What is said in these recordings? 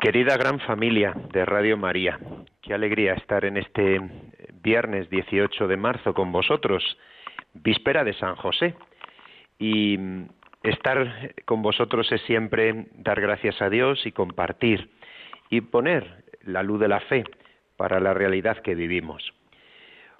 Querida gran familia de Radio María, qué alegría estar en este viernes 18 de marzo con vosotros, víspera de San José. Y estar con vosotros es siempre dar gracias a Dios y compartir y poner la luz de la fe para la realidad que vivimos.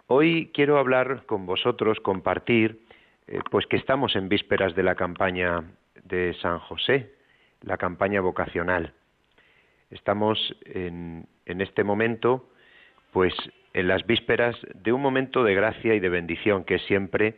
Hoy quiero hablar con vosotros, compartir, eh, pues que estamos en vísperas de la campaña de San José, la campaña vocacional. Estamos en, este momento, pues en las vísperas de un momento de gracia y de bendición que es siempre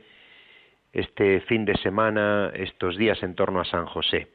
este fin de semana, estos días en torno a San José.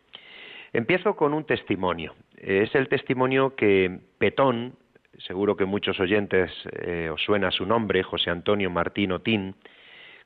Empiezo con un testimonio. Es el testimonio que Petón, seguro que muchos oyentes eh, os suena su nombre, José Antonio Martín Otín,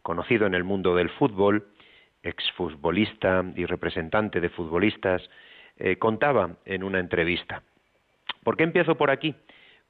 conocido en el mundo del fútbol, exfutbolista y representante de futbolistas, eh, contaba en una entrevista. ¿Por qué empiezo por aquí?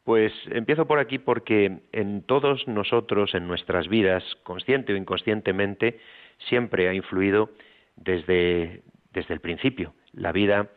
Pues empiezo por aquí porque en todos nosotros, en nuestras vidas, consciente o inconscientemente, siempre ha influido desde, desde el principio. La vida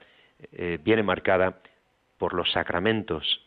eh, viene marcada por los sacramentos.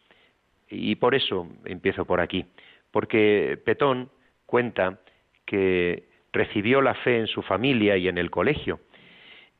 Y por eso empiezo por aquí. Porque Petón cuenta que recibió la fe en su familia y en el colegio.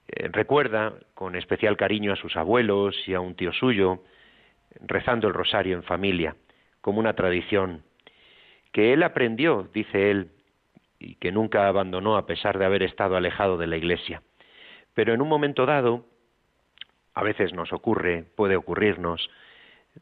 Eh, recuerda con especial cariño a sus abuelos y a un tío suyo, rezando el rosario en familia, como una tradición, que él aprendió, dice él, y que nunca abandonó a pesar de haber estado alejado de la Iglesia. Pero en un momento dado, a veces nos ocurre, puede ocurrirnos,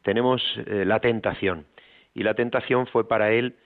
tenemos eh, la tentación. Y la tentación fue para él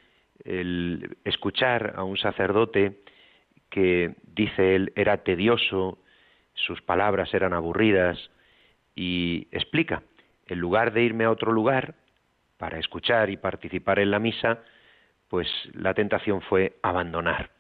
el escuchar a un sacerdote que, dice él, era tedioso, sus palabras eran aburridas, y explica en lugar de irme a otro lugar para escuchar y participar en la misa, pues la tentación fue abandonar.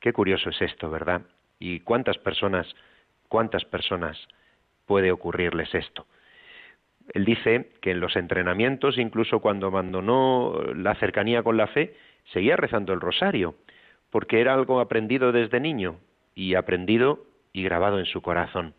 Qué curioso es esto, ¿verdad? Y cuántas personas, cuántas personas puede ocurrirles esto. Él dice que en los entrenamientos, incluso cuando abandonó la cercanía con la fe, seguía rezando el rosario, porque era algo aprendido desde niño y aprendido y grabado en su corazón.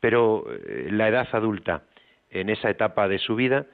Pero eh, la edad adulta, en esa etapa de su vida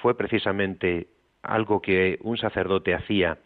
fue precisamente algo que un sacerdote hacía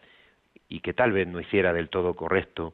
y que tal vez no hiciera del todo correcto,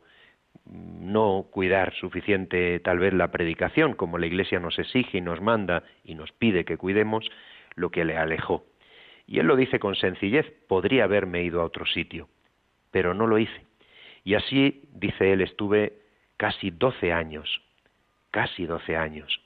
no cuidar suficiente tal vez la predicación, como la Iglesia nos exige y nos manda y nos pide que cuidemos, lo que le alejó. Y él lo dice con sencillez, podría haberme ido a otro sitio, pero no lo hice. Y así, dice él, estuve casi doce años, casi doce años.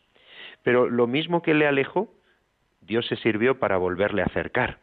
Pero lo mismo que le alejó, Dios se sirvió para volverle a acercar,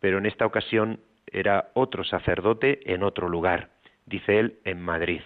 pero en esta ocasión era otro sacerdote en otro lugar, dice él, en Madrid.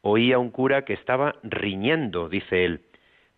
Oía un cura que estaba riñendo, dice él,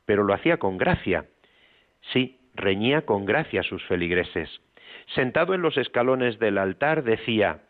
pero lo hacía con gracia. Sí, reñía con gracia a sus feligreses. Sentado en los escalones del altar decía,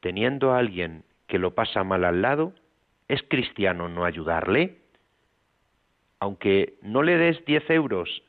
teniendo a alguien que lo pasa mal al lado, ¿es cristiano no ayudarle? Aunque no le des diez euros,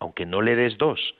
aunque no le des dos,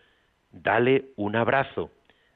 dale un abrazo,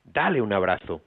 dale un abrazo.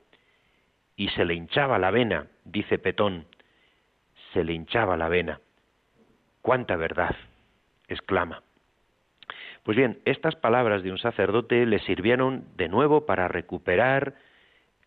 Y se le hinchaba la vena, dice Petón, se le hinchaba la vena. ¡Cuánta verdad! exclama. Pues bien, estas palabras de un sacerdote le sirvieron de nuevo para recuperar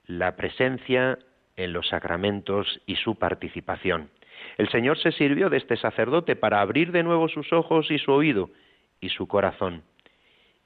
la presencia en los sacramentos y su participación. El Señor se sirvió de este sacerdote para abrir de nuevo sus ojos y su oído y su corazón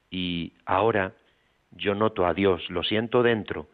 y ahora yo noto a Dios, lo siento dentro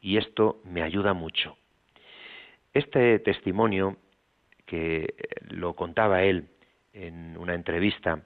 y esto me ayuda mucho. Este testimonio que lo contaba él en una entrevista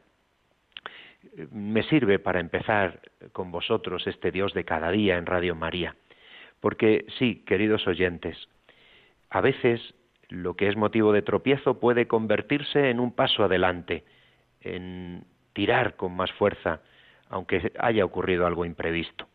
me sirve para empezar con vosotros este Dios de cada día en Radio María. Porque sí, queridos oyentes, a veces lo que es motivo de tropiezo puede convertirse en un paso adelante, en tirar con más fuerza aunque haya ocurrido algo imprevisto.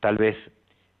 Tal vez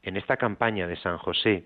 en esta campaña de San José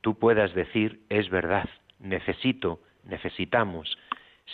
tú puedas decir, es verdad, necesito, necesitamos,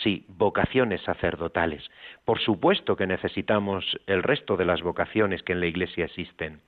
sí, vocaciones sacerdotales. Por supuesto que necesitamos el resto de las vocaciones que en la Iglesia existen,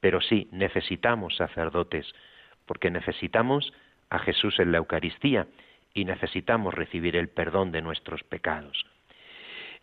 pero sí, necesitamos sacerdotes, porque necesitamos a Jesús en la Eucaristía y necesitamos recibir el perdón de nuestros pecados.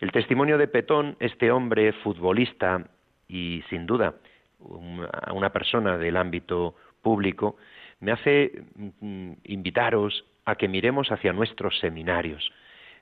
El testimonio de Petón, este hombre futbolista y sin duda una persona del ámbito público, me hace mm, invitaros a que miremos hacia nuestros seminarios,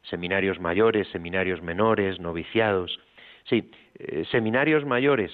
seminarios mayores, seminarios menores, noviciados. Sí, eh, seminarios mayores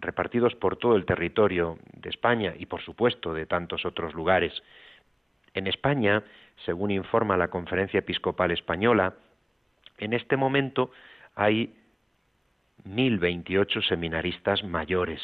repartidos por todo el territorio de España y por supuesto de tantos otros lugares. En España, según informa la Conferencia Episcopal Española, en este momento hay 1028 seminaristas mayores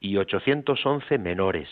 y 811 menores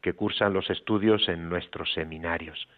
que cursan los estudios en nuestros seminarios.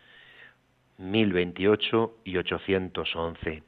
1028 y 811.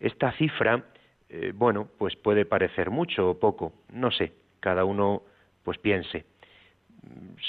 Esta cifra, eh, bueno, pues puede parecer mucho o poco, no sé, cada uno pues piense.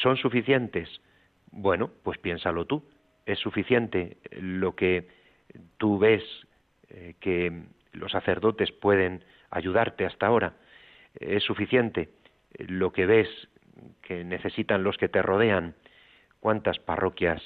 ¿Son suficientes? Bueno, pues piénsalo tú. ¿Es suficiente lo que tú ves eh, que los sacerdotes pueden ayudarte hasta ahora? ¿Es suficiente lo que ves que necesitan los que te rodean? ¿Cuántas parroquias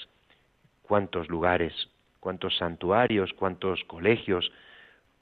cuántos lugares, cuántos santuarios, cuántos colegios,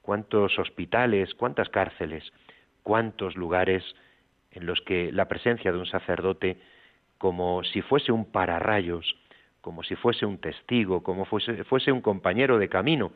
cuántos hospitales, cuántas cárceles, cuántos lugares en los que la presencia de un sacerdote, como si fuese un pararrayos, como si fuese un testigo, como fuese un compañero de camino,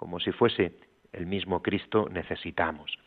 como si fuese el mismo Cristo, necesitamos.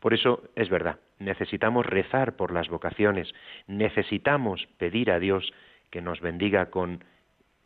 Por eso es verdad, necesitamos rezar por las vocaciones, necesitamos pedir a Dios que nos bendiga con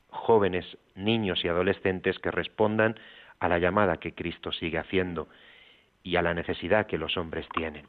jóvenes, niños y adolescentes que respondan a la llamada que Cristo sigue haciendo y a la necesidad que los hombres tienen.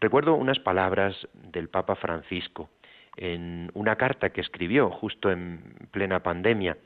Recuerdo unas palabras del Papa Francisco en una carta que escribió justo en plena pandemia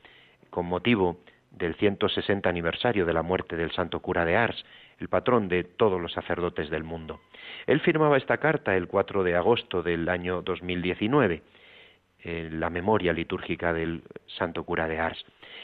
con motivo del 160 aniversario de la muerte del santo cura de Ars, el patrón de todos los sacerdotes del mundo. Él firmaba esta carta el 4 de agosto del año 2019 la memoria litúrgica del santo cura de Ars.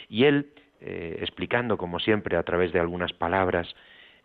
Y él, eh, explicando como siempre a través de algunas palabras,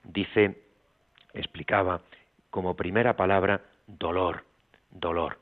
dice, explicaba como primera palabra dolor, dolor.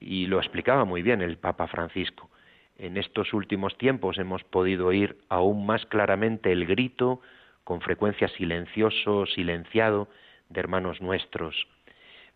Y lo explicaba muy bien el Papa Francisco. En estos últimos tiempos hemos podido oír aún más claramente el grito, con frecuencia silencioso, silenciado, de hermanos nuestros.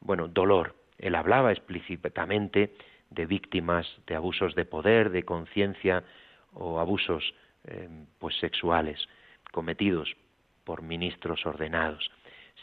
Bueno, dolor. Él hablaba explícitamente de víctimas de abusos de poder, de conciencia o abusos eh, pues sexuales cometidos por ministros ordenados.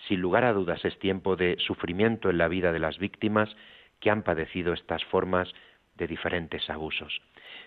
Sin lugar a dudas es tiempo de sufrimiento en la vida de las víctimas que han padecido estas formas de diferentes abusos.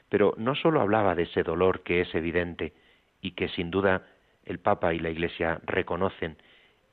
Pero no sólo hablaba de ese dolor que es evidente y que sin duda el Papa y la Iglesia reconocen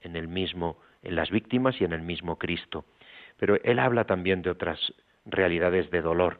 en el mismo en las víctimas y en el mismo Cristo, pero él habla también de otras realidades de dolor.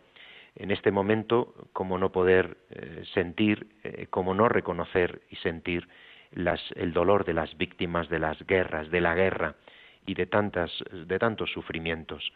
En este momento, como no poder eh, sentir, eh, como no reconocer y sentir el dolor de las víctimas de las guerras, de la guerra y de, tantas, de tantos sufrimientos.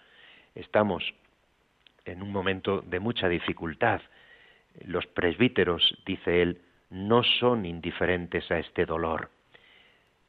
Estamos en un momento de mucha dificultad. Los presbíteros, dice él, no son indiferentes a este dolor.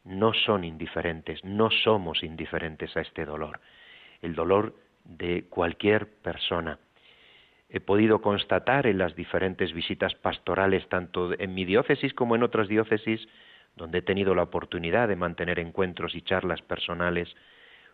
No son indiferentes, no somos indiferentes a este dolor. El dolor de cualquier persona. He podido constatar en las diferentes visitas pastorales, tanto en mi diócesis como en otras diócesis, donde he tenido la oportunidad de mantener encuentros y charlas personales,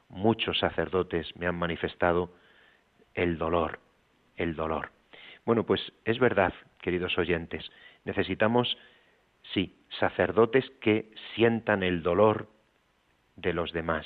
muchos sacerdotes me han manifestado el dolor, el dolor. Bueno, pues es verdad, queridos oyentes, necesitamos, sí, sacerdotes que sientan el dolor de los demás.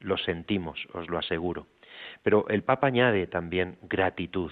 Lo sentimos, os lo aseguro. Pero el Papa añade también gratitud.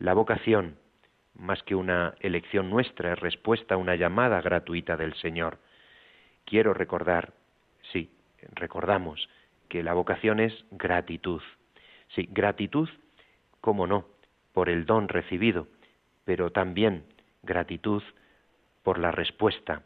La vocación, más que una elección nuestra, es respuesta a una llamada gratuita del Señor. Quiero recordar, sí, recordamos que la vocación es gratitud. Sí, gratitud, cómo no, por el don recibido, pero también gratitud por la respuesta.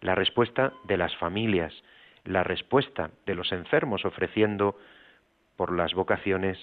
La respuesta de las familias, la respuesta de los enfermos ofreciendo por las vocaciones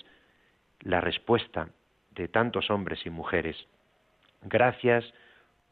la respuesta de tantos hombres y mujeres. Gracias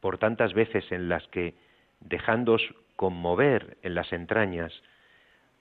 por tantas veces en las que, dejándoos conmover en las entrañas,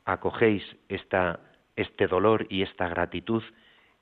acogéis esta, este dolor y esta gratitud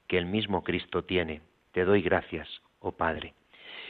que el mismo Cristo tiene. Te doy gracias, oh Padre.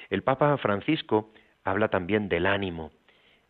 El Papa Francisco habla también del ánimo,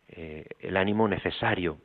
eh, el ánimo necesario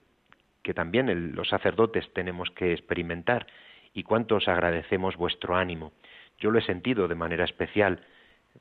que también los sacerdotes tenemos que experimentar y cuántos agradecemos vuestro ánimo. Yo lo he sentido de manera especial,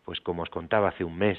pues como os contaba hace un mes,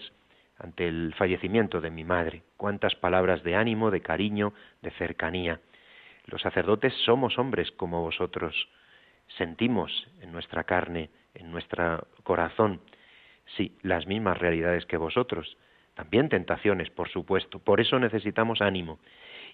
ante el fallecimiento de mi madre, cuántas palabras de ánimo, de cariño, de cercanía. Los sacerdotes somos hombres como vosotros, sentimos en nuestra carne, en nuestro corazón, sí, las mismas realidades que vosotros, también tentaciones, por supuesto, por eso necesitamos ánimo.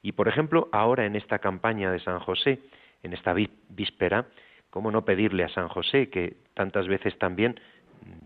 Y por ejemplo, ahora en esta campaña de San José, en esta víspera, ¿cómo no pedirle a San José, que tantas veces también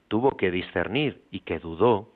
tuvo que discernir y que dudó,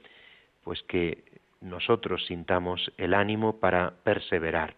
pues que nosotros sintamos el ánimo para perseverar.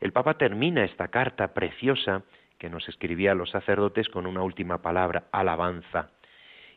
El Papa termina esta carta preciosa que nos escribía a los sacerdotes con una última palabra, alabanza,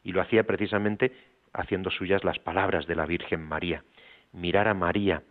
y lo hacía precisamente haciendo suyas las palabras de la Virgen María. Mirar a María,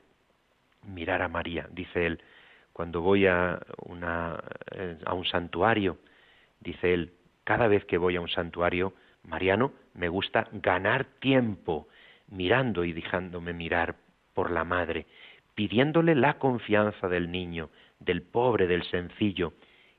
mirar a María, dice él, cuando voy a, eh, a un santuario, dice él, cada vez que voy a un santuario mariano, me gusta ganar tiempo mirando y dejándome mirar por la madre, pidiéndole la confianza del niño, del pobre, del sencillo,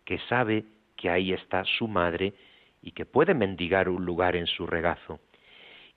que sabe que ahí está su madre y que puede mendigar un lugar en su regazo.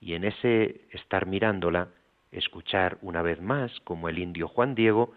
Y en ese estar mirándola, escuchar una vez más, como el indio Juan Diego,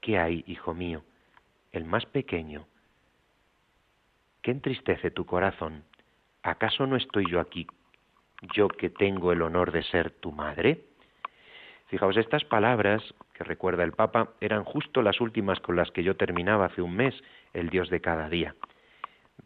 ¿Qué hay, hijo mío? El más pequeño. ¿Qué entristece tu corazón? ¿Acaso no estoy yo aquí, yo que tengo el honor de ser tu madre? Fijaos, estas palabras que recuerda el Papa eran justo las últimas con las que yo terminaba hace un mes el Dios de cada día,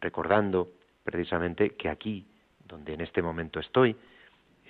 recordando precisamente que aquí, donde en este momento estoy,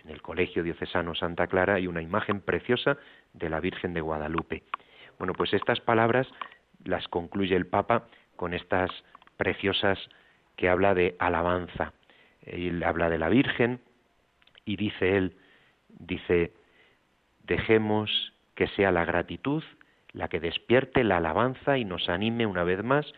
en el Colegio Diocesano Santa Clara, hay una imagen preciosa de la Virgen de Guadalupe. Bueno, pues estas palabras las concluye el Papa con estas preciosas que habla de alabanza. Él habla de la Virgen y dice él, dice, dejemos que sea la gratitud la que despierte la alabanza y nos anime una vez más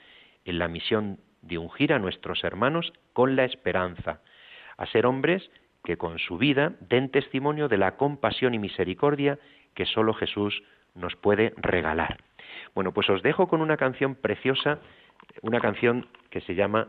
en la misión de ungir a nuestros hermanos con la esperanza, a ser hombres que con su vida den testimonio de la compasión y misericordia que sólo Jesús nos puede regalar. Bueno, pues os dejo con una canción preciosa, una canción que se llama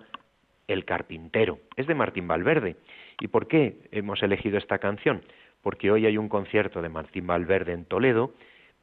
El carpintero. Es de Martín Valverde. ¿Y por qué hemos elegido esta canción? Porque hoy hay un concierto de Martín Valverde en Toledo,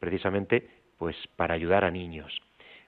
precisamente pues para ayudar a niños.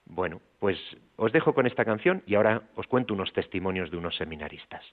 Bueno, pues os dejo con esta canción y ahora os cuento unos testimonios de unos seminaristas.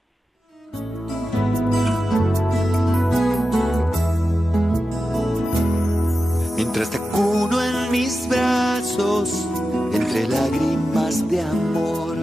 Mientras te cuno en mis brazos, entre lágrimas de amor,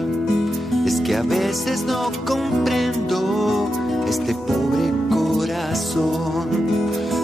es que a veces no comprendo este pobre corazón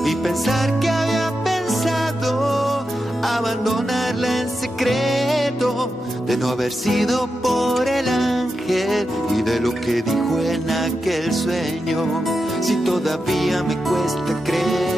y pensar que había pensado abandonarla en secreto, de no haber sido por el ángel y de lo que dijo en aquel sueño, si todavía me cuesta creer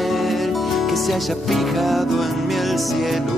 se haya fijado en mí el cielo.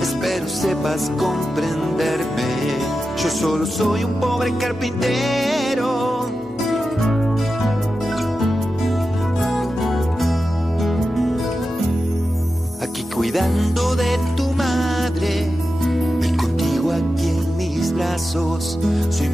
Espero sepas comprenderme. Yo solo soy un pobre carpintero.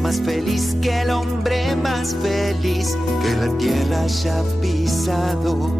Más feliz que el hombre más feliz que la tierra haya pisado.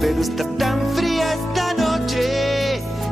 Pero está tan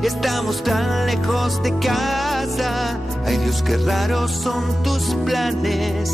Estamos tan lejos de casa. Ay Dios, qué raros son tus planes.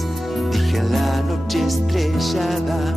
Dije en la noche estrellada,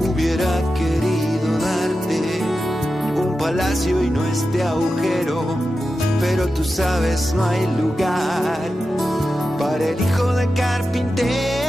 hubiera querido darte un palacio y no este agujero. Pero tú sabes, no hay lugar para el hijo de carpintero.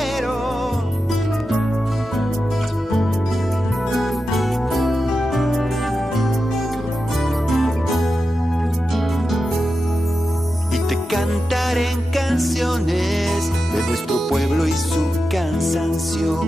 en canciones de nuestro pueblo y su cansancio.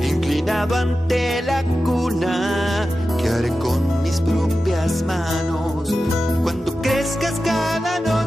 Inclinado ante la cuna, que haré con mis propias manos. Cuando crezcas cada noche,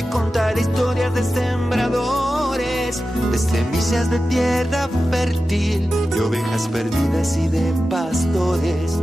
te contaré historias de sembradores, de semillas de tierra fértil, de ovejas perdidas y de pastores,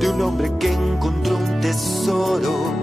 de un hombre que encontró un tesoro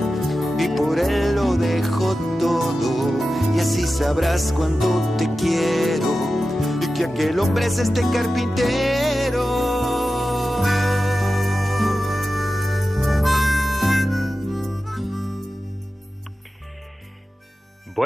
y por él lo dejo todo. Y así sabrás cuánto te quiero y que aquel hombre es este carpintero.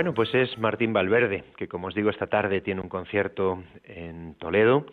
Bueno, pues es Martín Valverde, que como os digo esta tarde tiene un concierto en Toledo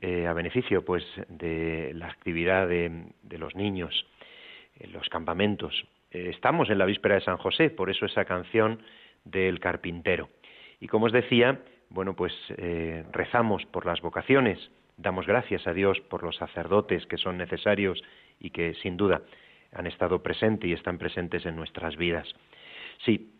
eh, a beneficio pues de la actividad de, de los niños en los campamentos eh, estamos en la víspera de San José, por eso esa canción del carpintero. Y como os decía, bueno, pues eh, rezamos por las vocaciones, damos gracias a Dios por los sacerdotes que son necesarios y que sin duda han estado presentes y están presentes en nuestras vidas. Sí,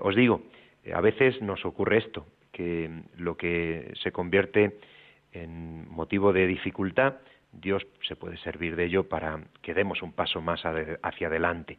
os digo, a veces nos ocurre esto, que lo que se convierte en motivo de dificultad, Dios se puede servir de ello para que demos un paso más hacia adelante.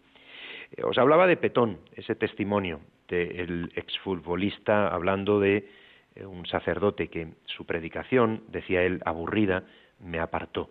Eh, os hablaba de Petón, ese testimonio del exfutbolista hablando de eh, un sacerdote que su predicación, decía él, aburrida, me apartó.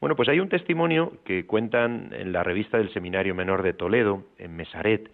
Bueno, pues hay un testimonio que cuentan en la revista del Seminario Menor de Toledo, en Mesaret.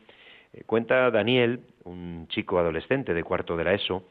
Eh, cuenta Daniel, un chico adolescente de cuarto de la ESO,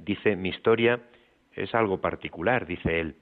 dice, mi historia es algo particular, dice él.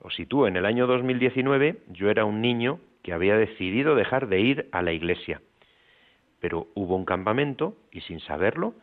Os sitúo en el año 2019, yo era un niño que había decidido dejar de ir a la iglesia. Pero hubo un campamento y sin saberlo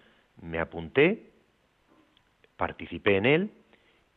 me apunté, participé en él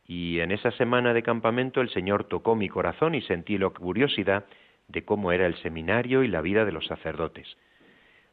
y en esa semana de campamento el Señor tocó mi corazón y sentí la curiosidad de cómo era el seminario y la vida de los sacerdotes.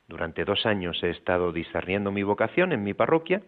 Durante dos años he estado discerniendo mi vocación en mi parroquia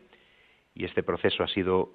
y este proceso ha sido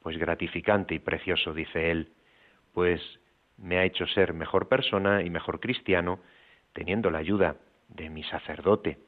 pues gratificante y precioso, dice él, pues me ha hecho ser mejor persona y mejor cristiano teniendo la ayuda de mi sacerdote,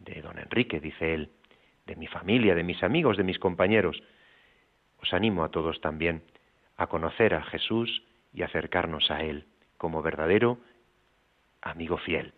de don Enrique, dice él, de mi familia, de mis amigos, de mis compañeros. Os animo a todos también a conocer a Jesús y acercarnos a Él como verdadero amigo fiel.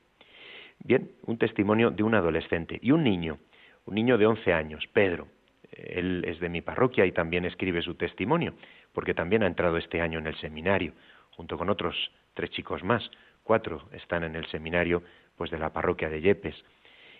Bien, un testimonio de un adolescente y un niño, un niño de 11 años, Pedro. Él es de mi parroquia y también escribe su testimonio, porque también ha entrado este año en el seminario junto con otros tres chicos más, cuatro están en el seminario pues de la parroquia de Yepes.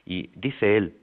Y dice él,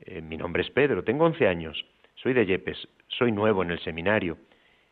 eh, mi nombre es Pedro, tengo once años, soy de Yepes, soy nuevo en el seminario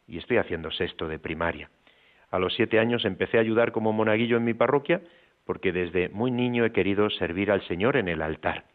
y estoy haciendo sexto de primaria. A los siete años empecé a ayudar como monaguillo en mi parroquia porque desde muy niño he querido servir al Señor en el altar.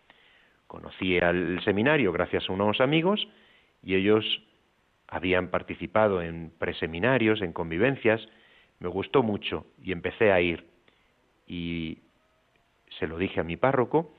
Conocí al seminario gracias a unos amigos y ellos habían participado en preseminarios, en convivencias, me gustó mucho y empecé a ir. Y se lo dije a mi párroco,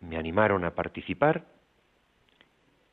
me animaron a participar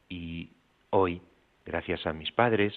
y hoy, gracias a mis padres,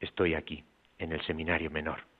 estoy aquí, en el seminario menor.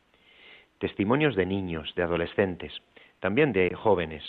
Testimonios de niños, de adolescentes, también de jóvenes.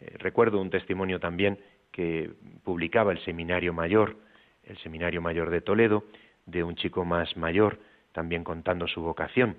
Eh, recuerdo un testimonio también que publicaba el seminario mayor, el seminario mayor de Toledo, de un chico más mayor también contando su vocación.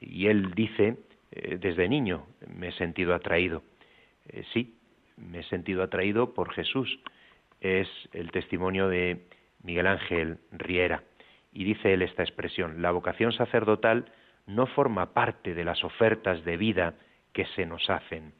Y él dice, eh, desde niño me he sentido atraído. Eh, sí, me he sentido atraído por Jesús. Es el testimonio de Miguel Ángel Riera. Y dice él esta expresión, la vocación sacerdotal no forma parte de las ofertas de vida que se nos hacen.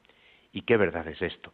¿Y qué verdad es esto?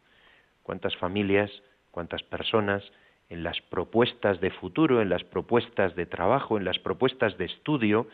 ¿Cuántas familias, cuántas personas en las propuestas de futuro, en las propuestas de trabajo, en las propuestas de estudio,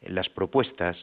en las propuestas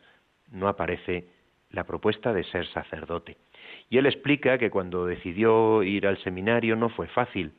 no aparece la propuesta de ser sacerdote. Y él explica que cuando decidió ir al seminario no fue fácil,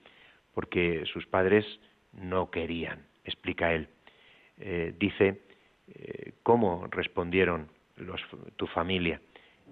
porque sus padres no querían, explica él. Eh, dice eh, cómo respondieron tu familia.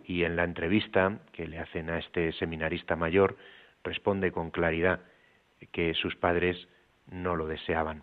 Y en la entrevista que le hacen a este seminarista mayor, responde con claridad, que sus padres no lo deseaban.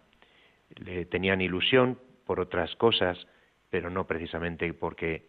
Le tenían ilusión por otras cosas, pero no precisamente porque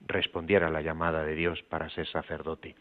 respondiera a la llamada de Dios para ser sacerdote.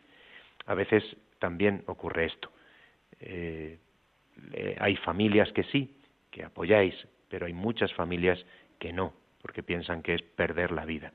A veces también ocurre esto. Eh, hay familias que sí, que apoyáis, pero hay muchas familias que no, porque piensan que es perder la vida.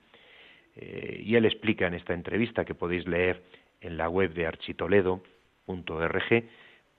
Eh, y él explica en esta entrevista que podéis leer en la web de architoledo.org,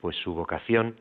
pues su vocación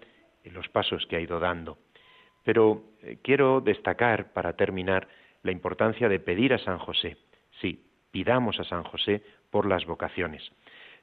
y los pasos que ha ido dando. Pero eh, quiero destacar, para terminar, la importancia de pedir a San José. Sí, pidamos a San José por las vocaciones.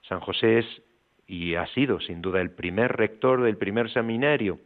San José es y ha sido sin duda el primer rector del primer seminario,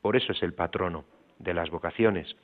por eso es el patrono de las vocaciones,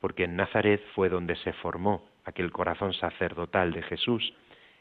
porque en Nazaret fue donde se formó aquel corazón sacerdotal de Jesús,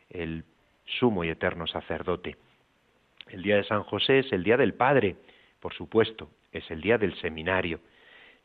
el sumo y eterno sacerdote. El día de San José es el día del Padre, por supuesto, es el día del seminario.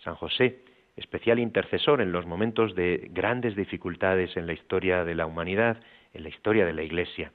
San José, especial intercesor en los momentos de grandes dificultades en la historia de la humanidad, en la historia de la Iglesia.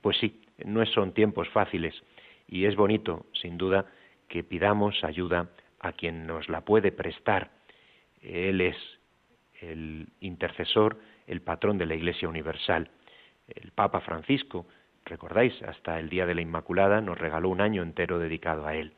Pues sí, no son tiempos fáciles y es bonito, sin duda, que pidamos ayuda a quien nos la puede prestar. Él es el intercesor, el patrón de la Iglesia Universal. El Papa Francisco, recordáis, hasta el Día de la Inmaculada nos regaló un año entero dedicado a él.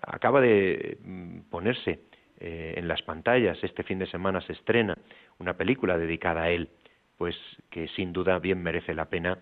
Acaba de mm, ponerse eh, en las pantallas, este fin de semana se estrena una película dedicada a él, pues que sin duda bien merece la pena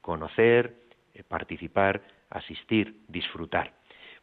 conocer, eh, participar, asistir, disfrutar.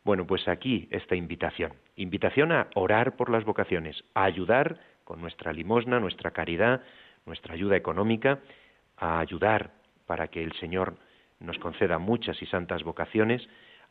Bueno, pues aquí esta invitación. Invitación a orar por las vocaciones, a ayudar con nuestra limosna, nuestra caridad, nuestra ayuda económica, a ayudar para que el Señor nos conceda muchas y santas vocaciones,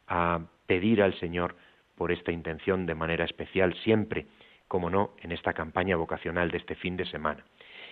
a pedir al Señor por esta intención de manera especial siempre, como no, en esta campaña vocacional de este fin de semana.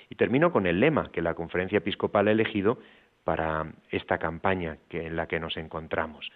Y termino con el lema que la conferencia episcopal ha elegido para esta campaña en la que nos encontramos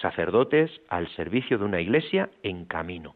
sacerdotes al servicio de una iglesia en camino.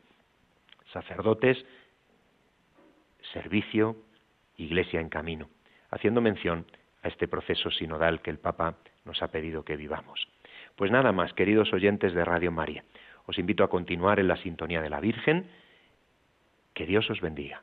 Sacerdotes, servicio, iglesia en camino, haciendo mención a este proceso sinodal que el Papa nos ha pedido que vivamos. Pues nada más, queridos oyentes de Radio María, os invito a continuar en la sintonía de la Virgen. Que Dios os bendiga.